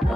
Guys,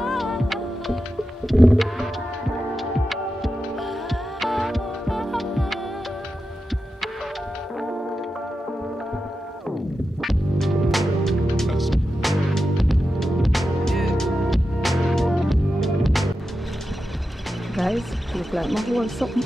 look like my hole something.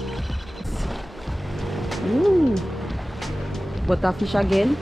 Ooh. Butterfish again.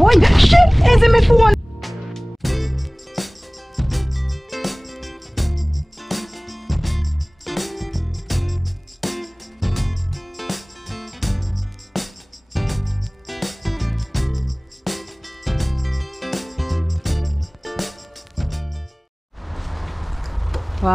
Oh shit! Is it my phone?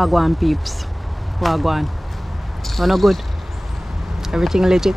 Wagwan peeps. Wagwan. Oh no good. Everything legit.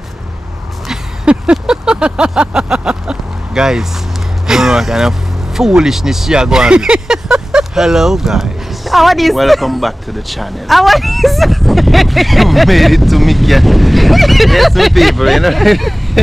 Guys, you know what kind of foolishness you are going. Hello guys. How are? Welcome back to the channel. How are these? You made it to me, yeah. Yes, some people, you know.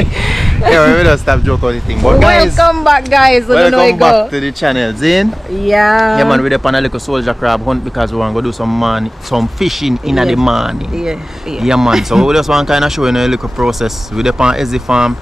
yeah, we don't stop joke on the thing. But guys, Welcome back guys. I don't know welcome back to the channel. Zane. Yeah. Yeah man, we're up on a little soldier crab hunt because we want to do some man, some fishing in Yeah. the morning. Yeah. Yeah. Yeah man, so we just want kind of show you a little process. We're up on Ezzy farm.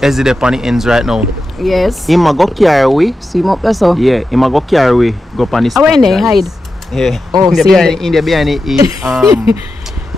Ezzy up on the ends right now. Yes. Him a go carry away. See him up there so. Yeah, him a go carry away. Go up on the Oh, where spot, they hide? Yeah. Oh, in the behind, the- in the behind the um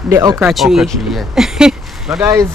The okra tree. okra tree, yeah. so guys,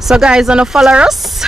So guys, wanna follow us?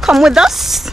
Come with us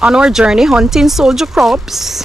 on our journey hunting soldier crabs,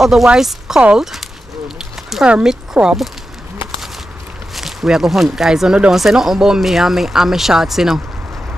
otherwise called hermit crab. We are going hunt, guys. You know, don't say nothing about me and me and my shots, you know.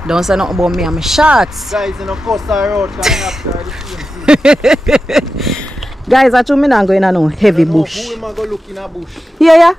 Don't say nothing about me and my shots. guys in the coastal road coming after the same thing. Guys, I told me not going on no heavy bush. Who am I go look in a bush? Yeah, yeah.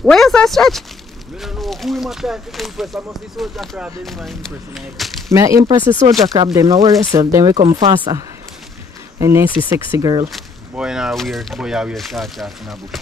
Where is that stretch? We don't know who I trying to impress. I must be soldier crab. Then am I impressing. Me I impress the soldier crab them, no worry yourself. Then we come faster. And then see sexy girl. Boy in a weird, boy a weird short shorts in a bush.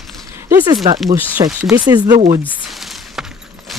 This is that bush stretch. This is the woods.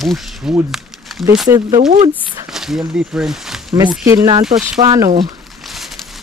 Bush, woods, This is the woods. same difference. My Bush. skin not touch for no,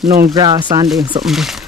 no grass and then something.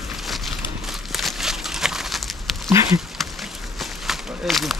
What is it?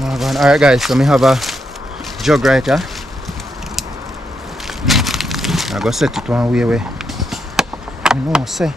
Happened. Alright guys, so me have a jug right here. I go set it one way way. You know say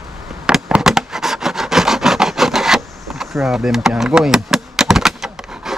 crab eh, them can go in.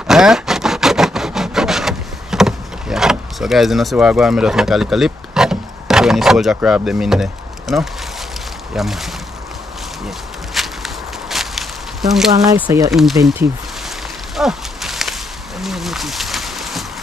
Eh? Yeah. So guys, you know see what I go and me just make a little lip. Throw any soldier crab them in there. You know? Yeah man. Don't go on like say you're inventive. Oh.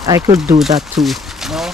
I could do that too. No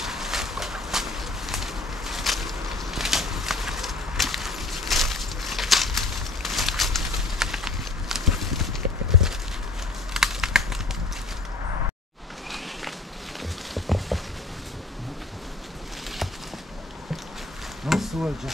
soldier.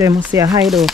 They must see a hideout.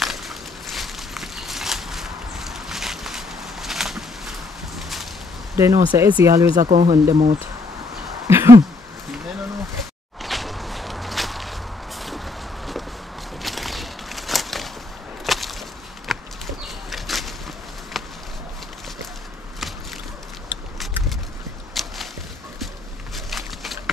They know say Izzy always a come hunt them out. They don't know.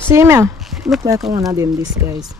See me? Look like one of them these guys.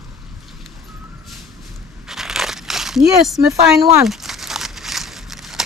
Yes, me find one.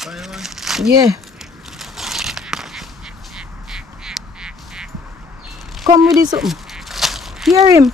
Find one. Yeah. Come with this something. Hear him.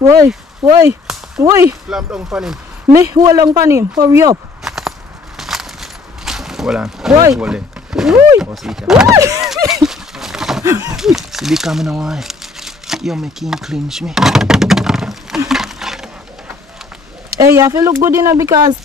Why? Why? Why? Clamp down for him. Me hold on for him. Hurry up. Hold on. Why? Hold it. Why? See it. Why? See the coming away. You're making clinch me. Hey, you have to look good, you know, because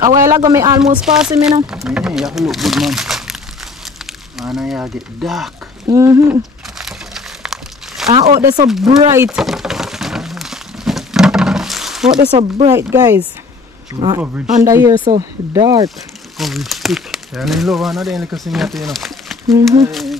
a while ago me almost passed him, you know. Yeah, you have to look good, man. Man, I get dark. Mm-hmm. Ah, oh, they're so bright. Oh, they're so bright, guys. Coverage under here, so dark. coverage thick. Yan yung low ano din kasi nga ito yun. Mm-hmm.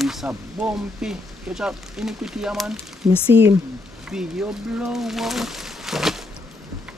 It's a bumpy. Catch up iniquity ya man. Me see him. Big your blow out.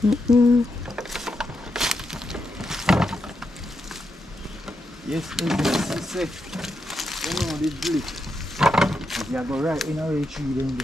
Mm. Yes, it's a sick. You know the drip. You go right in a tree then.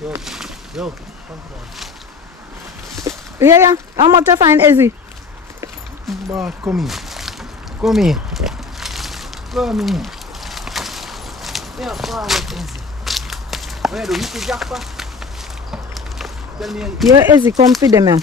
Yo, yo, come on. Yeah, yeah. How much I find Izzy? Bah, come here. Come here. Come here. Forward, Izzy. Where do you the jackpot? Tell me. Yeah, Izzy, come them, yeah.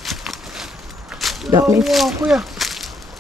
That means- walk where?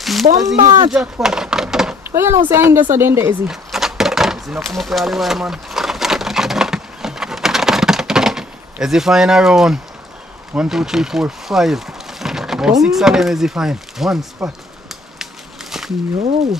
Izzy hit the Bomba! But you know, say I'm there, so then the Izzy. Izzy not come up here all the way, man. Izzy fine around. One, two, three, four, five. About six of them Izzy fine. One spot. Yo.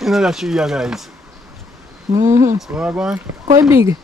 You know that tree here, guys. Mm-hmm. So we going? Quite big.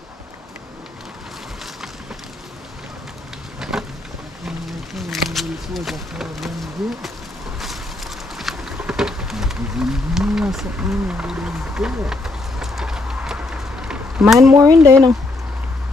Mine more in there, you know.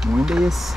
More in the yes.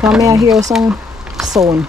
Come here, hear some sound.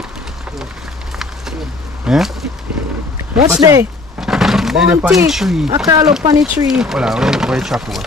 Yeah? What's Watch there? Then the Bounty. pan tree. I crawl up on the tree. Hold on, where, where chop over?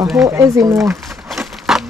I hope Izzy know.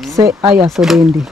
Say, aya so dendi.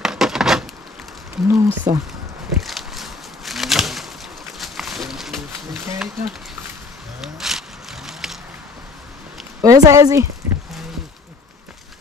No, sir. Where's the Izzy?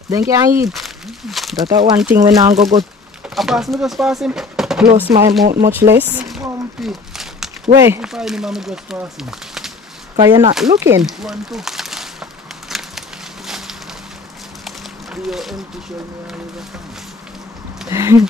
Then can eat. That one thing when I go go I pass me just pass him. close my mouth much less. Bumpy. Where? You find him and me just pass him. Cause you're not looking. One, two. Do your empty shell me all over town.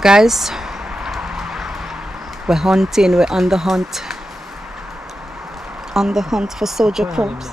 Guys, we're hunting, we're on the hunt. On the hunt for soldier crops.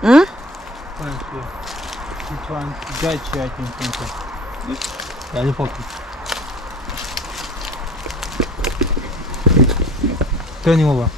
Huh? Which one? Judge, I think. think. Yeah, the pocket. Turn him over.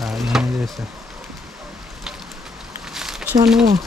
Ah, no, yes, sir. Channel.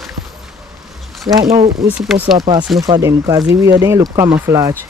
Right now, we're supposed to pass look for them because the way they look camouflage.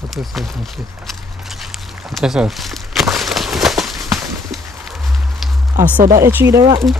What is it? Okay. Is it? I saw that the tree the rotten.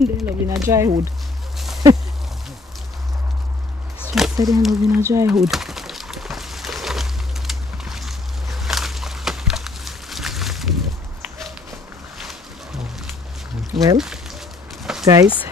they love in a dry wood. Just say they love in a dry wood. Well, guys,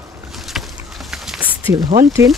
still hunting.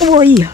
Oh yeah.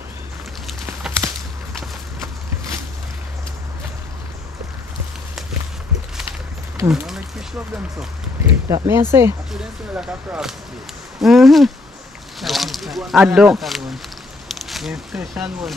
You know make fish love them so. That may I say. Actually them. Yeah, fish and one.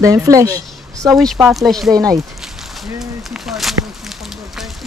Then flesh. So which part flesh they night?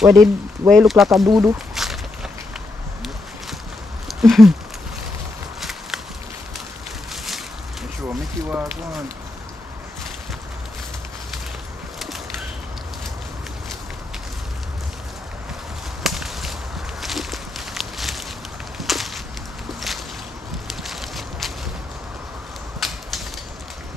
Where did where it look like a doodoo? Sure make you uh, walk on.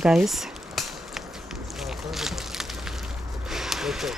Guys.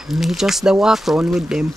Me just the walk around with them.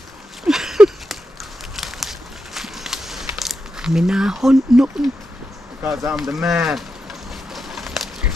Me nah hunt nothing. Because I'm the man.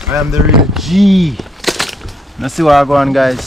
I am the real G. Now see where I go on guys.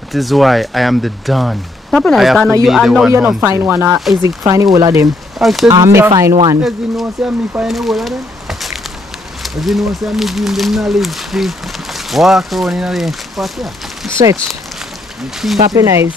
That is why I am the Don. Happen I I have you I know one you not hunting. find one or is it find all of them? I said Ah, me find one. Does he know say me find a hole of them? Does he know say me give him the knowledge to walk around in the spot here? Papi nice.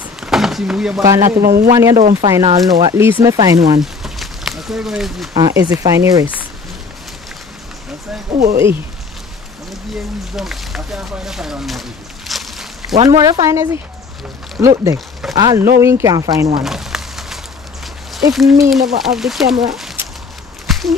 teach him Can not then. even one you don't find all know. At least me find one. That's how you go, Ezzy. Uh, is it find the rest? That's how you go. Oi. Let me give you wisdom. I can't find a find one more. You find is it? Look there. I know we can't find one. If me never have the camera,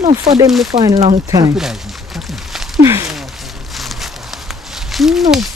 not for them to find long time. Papi nice, Mr. Papi. No.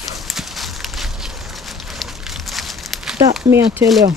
That me I tell you.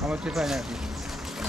How much you find out?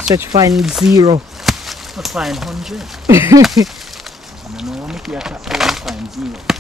Stretch find zero. I find 100. I don't know what make you attack when find zero.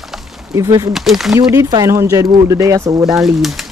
If, if if you did find hundred, what would do there so would I leave?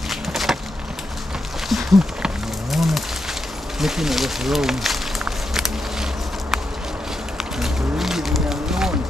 It just round. Just leave me alone.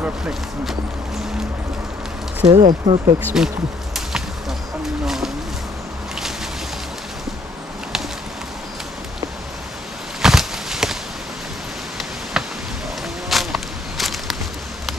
Stop perplexing. So they're perfect with me. Stop annoying.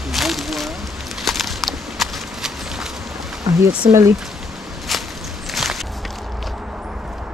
The woodworm. I hear smelly.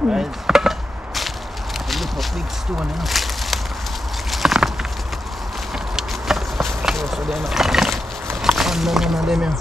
Guys, look a big stone now. Sure, so they're not under none of them here.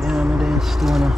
Yeah, no, they're stone now.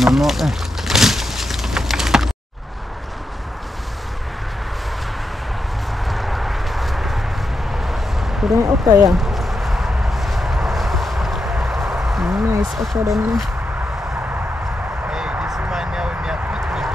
No, not there. Them up there. Nice there them. now. Hey, this remind me of when me a picnic.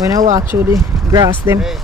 When I walk through the grass them. Hey.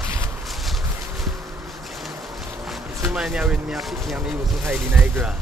This remind me of when me a picnic and me used to hide in the grass.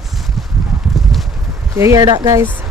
You hear that guys?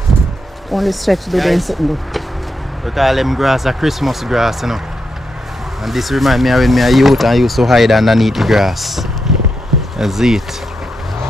Only stretch do Guys. something do. We call them grass a Christmas grass, you know. And this remind me of when me a youth and used to hide underneath the grass. That's it.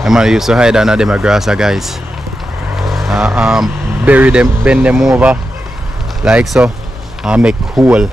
I man used to hide under them grass, uh, guys. Uh, um, bury them, bend them over like so, and make hole.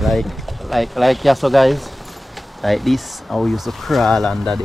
Like, like, like yeah, so guys. Like this, I used to crawl under the.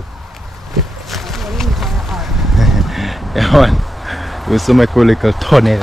yeah, man. We used to make a little tunnel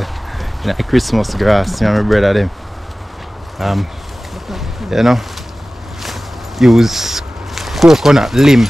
in the Christmas grass, you know, my brother them. Um, you know, use coconut limb.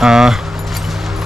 Uh,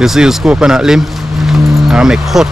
you see use coconut limb and make hut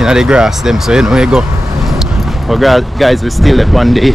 in the grass them, so you know you go. But gu- guys, we still up on the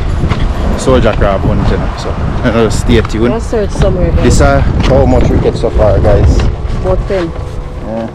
soldier crab hunt, you know, so you know, stay tuned. Let's search somewhere guys. This uh, how much we get so far, guys. About 10. Yeah.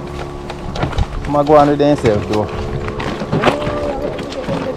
I'm gonna go on with themselves though. Oh,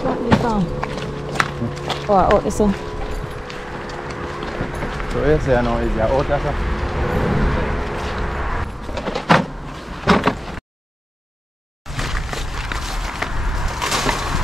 out this one. So you say now is your out of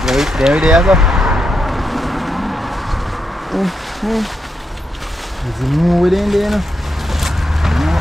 There we there we there so. There's a more within there now. No,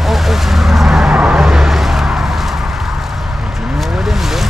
oh, oh. There's more within there.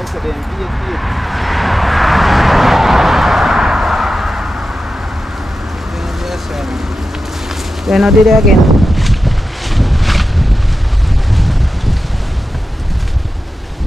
Yes, then, be it, be it. Yes, um, Then I did it again.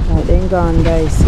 Right, then gone guys.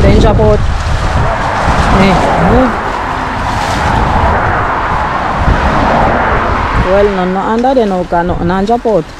Then drop out. Hey, move. Well, no, no under the no can no, no drop out. So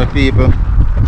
my people,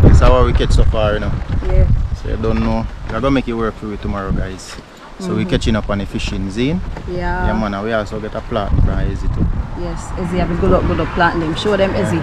this is how we catch so far, you know. Yeah. So you don't know. We're gonna make it work for you tomorrow guys. So we mm-hmm. catching up on the fishing zine. Yeah. Yeah man, and we also get a plot from Easy too. Yes, Izzy have a good up, good up plant them. Show them Izzy.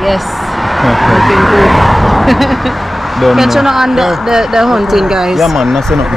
Yes. Looking good. Don't Catch you know. on the, the, the hunting guys. Yeah man, nothing nothing.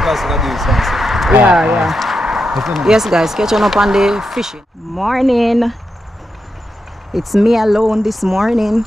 Yeah, ah. yeah. Yes, guys, catching up on the fishing. Morning. It's me alone this morning.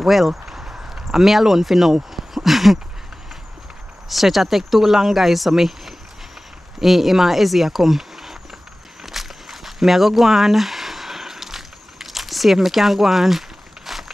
Well, I'm me alone for now. Stretch a take too long, guys, so me in, in my easier come. Me I go go on, see if me can go on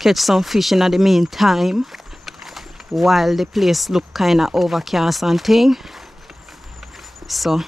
catch some fish in the meantime while the place look kind of overcast and thing. So,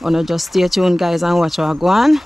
wanna just stay tuned, guys, and watch what I go on.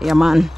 Yeah, man.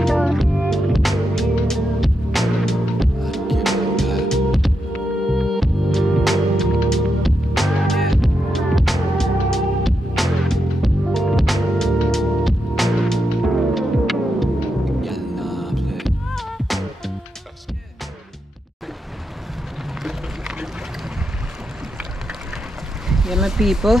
People.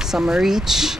Some reach.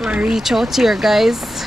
I reach out here, guys.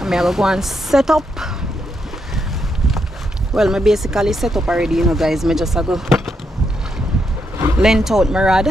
I'm gonna go and set up. Well, I basically set up already, you know, guys. I just go length out my rod,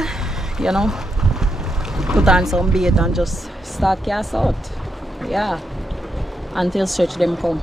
you know, put on some bait and just start cast out. Yeah, until stretch them come.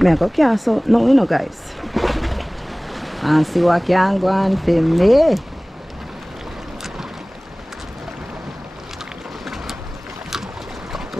I go cast out now, you know, guys Ah, and see what can go on for me.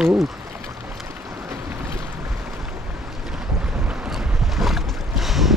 Ooh.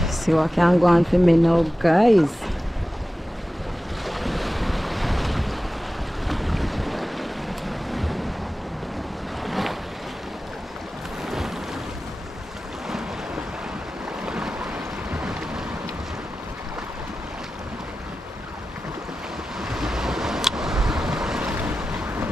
See what can go on for me now, guys.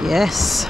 Yes.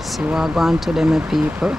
See what go on to them people.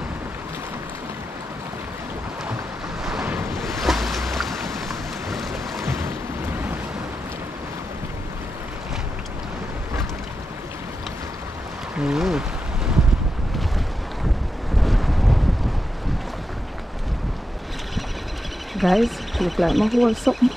Guys, look like my whole something.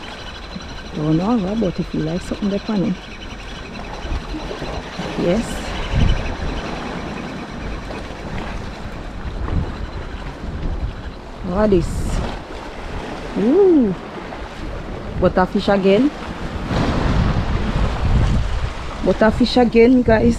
Don't know but it like something there funny. Yes. What is? Ooh. Butterfish again. Butterfish again, guys.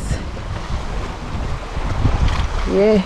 Yeah.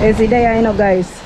It there, you know, guys?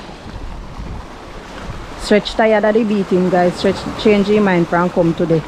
Stretch tired of the beating, guys. Stretch change your mind from come today.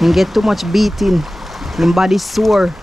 And get too much beating. Him body sore.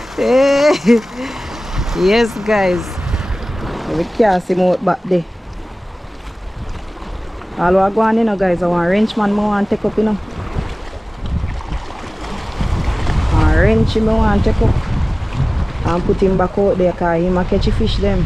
Eh. yes, guys. We cast him out back there. All what go on, you guys. I want range man more and take up, you know. Frenchy me want to take up and put him back out there cause him a catch fish them.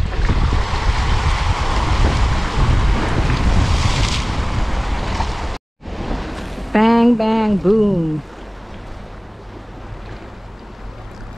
Bang bang boom.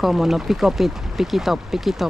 Come on, now pick up it, pick it up, pick it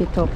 it up.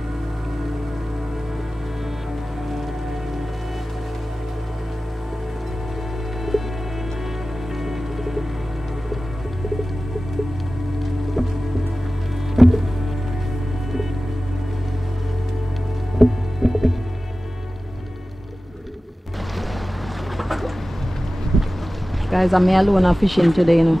Guys, I'm me alone and fishing today, you know.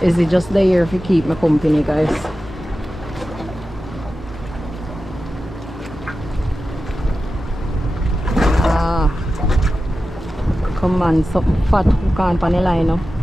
Is it just there if you keep me company, guys? Ah. Come on, something fat hook on the line, no? Mm.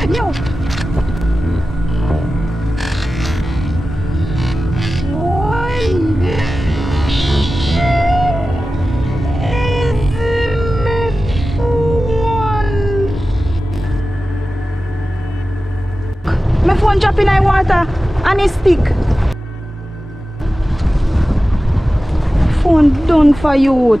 Phone done for youth.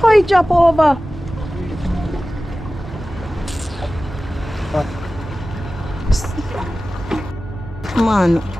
How jump over? Man.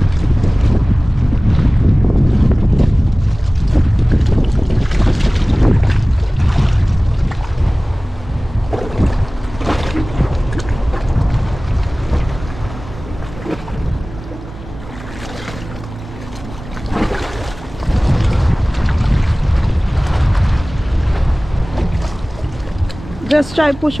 Just try push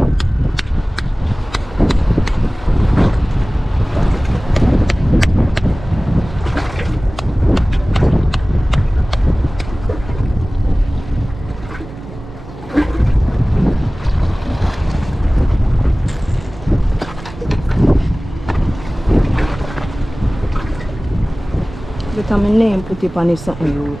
But my name put it on it something youth.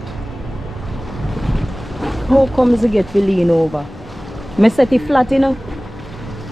How comes it get to lean over? Me set it flat you know.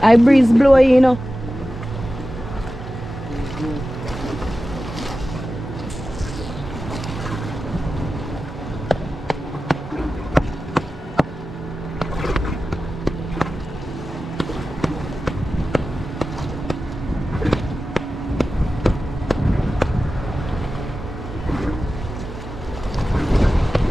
I breeze blow you know.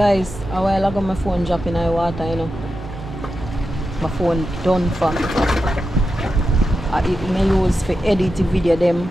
Guys, a while ago my phone drop in the water, you know. My phone done for. I it me use for edit video them.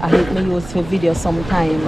I hate me use for video sometime.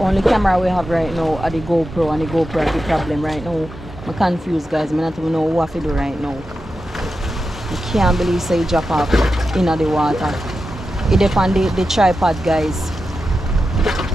Only camera we have right now are the GoPro and the GoPro are the problem right now. I'm confused guys, I don't even know what to do right now. I can't believe say drop off in the water. It depend the, the tripod guys.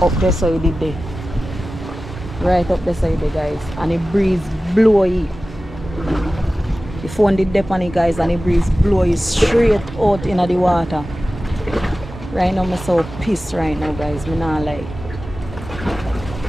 Up there so you did there right up the side there guys and the breeze blow it the phone did dip on it guys and the breeze blow it straight out in the water. Right now I'm so pissed right now guys me not like.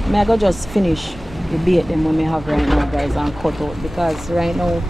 Me I go just finish the bait them when me have right now guys and cut out because right now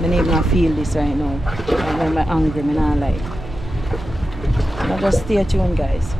me not even feel this right now. And I'm angry me not like. Now just stay tuned guys.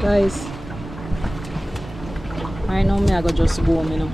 Guys Right now, me I go just go home, you know.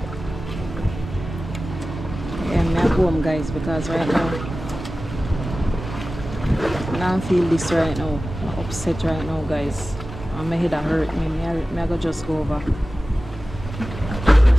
Yeah, me I go home, guys, because right now, I don't feel this right now. I'm upset right now, guys. And my head hurt me. Me I, me I go just go over.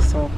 So,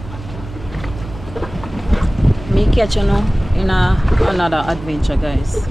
me catch you know. in a, another adventure guys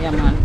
yeah man